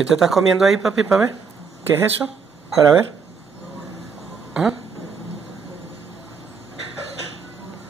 ¿Qué te estás comiendo ahí, papi, para ver? ¿Qué es eso? Para ver. ¿Ah?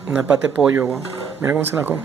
Una pate de pollo, weón. Mira cómo se la come.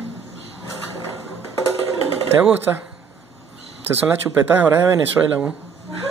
¿Te gusta? Estas son las chupetas ahora de Venezuela, weón.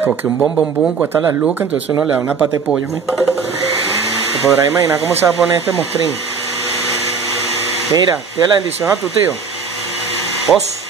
Porque un bombón cuesta las lucas, entonces uno le da una pate de pollo, mira. Te podrás imaginar cómo se va a poner este mostrín. Mira, pide la bendición a tu tío. Os.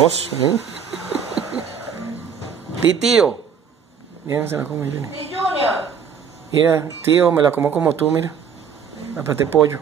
Os. ¿eh? Ti, tío. Mira, se la come Junior. Mira, tío, me la como como tú, mira. La de pollo.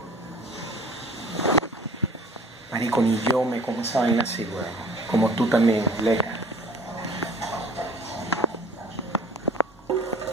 Marico, ni yo me como esa vaina así, weón. Como tú también, leca.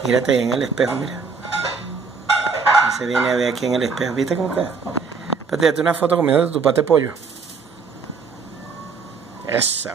Mírate ahí en el espejo, mira. Se viene a ver aquí en el espejo. ¿Viste cómo queda? Espérate, date una foto comiendo tu pate de pollo. Eso.